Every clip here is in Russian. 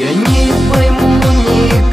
Я не пойму никак,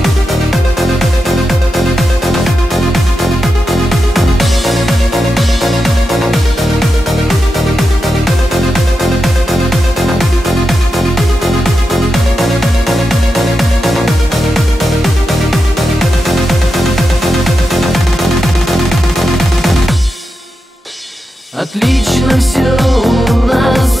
Отлично все у нас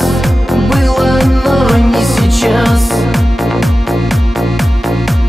было, но не сейчас.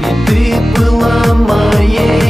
И ты была моей